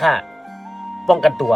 ฆ่า ป้องกันตัว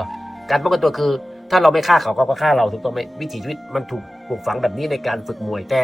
การป้องกันตัวคือ ถ้าเราไม่ฆ่าเขาเขาก็ฆ่าเราถูกต้องไหมวิถีชีวิตมันถูกปลูกฝังแบบนี้ในการฝึกมวยแต่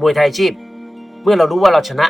มวยไทยชีพ เมื่อเรารู้ว่าเราชนะ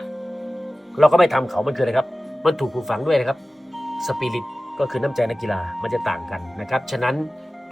เราก็ไม่ทำเขามันคืออะไรครับ มันถูกปลูกฝังด้วยนะครับสปิริตก็คือน้ำใจนักกีฬามันจะต่างกันนะครับ ฉะนั้น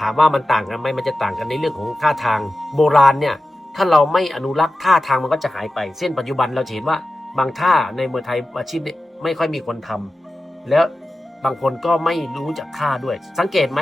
ถามว่ามันต่างกันไหมมันจะต่างกันในเรื่องของท่าทางโบราณเนี่ยถ้าเราไม่อนุรักษ์ท่าทางมันก็จะหายไป เส้นปัจจุบันเราเห็นว่า บางท่าในมวยไทยอาชีพเนี่ยไม่ค่อยมีคนทำแล้ว บางคนก็ไม่รู้จักท่าด้วย สังเกตไหม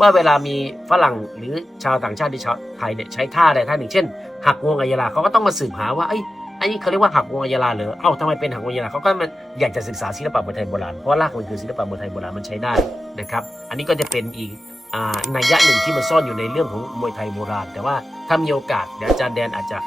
ว่าเวลามีฝรั่งหรือชาวต่างชาติที่ชาวไทยเนี่ยใช้ท่าใดท่าหนึ่งเช่น หักงวงอัยราเขาก็ต้องมาสืบหาว่าไอ้ยอันนี้เขาเรียกว่าหักงวงอัยราเหรอเอ้าทำไมเป็นหักงวงอัยราเขาก็มันอยากจะศึกษาศิลปะมวยไทยโบราณเพราะว่ารากมันคือศิลปะมวยไทยโบราณมันใช้ได้นะครับ อันนี้ก็จะเป็นอีกอ่านัยยะหนึ่งที่มันซ่อนอยู่ในเรื่องของมวยไทยโบราณ แต่ว่าถ้ามีโอกาสเดี๋ยวอาจารย์แดนอาจจะ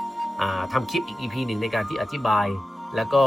อ่าทำคลิปอีก EP หนึ่งในการที่อธิบาย แล้วก็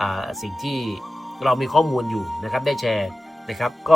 อ่าสิ่งที่เรามีข้อมูลอยู่นะครับได้แชร์ นะครับก็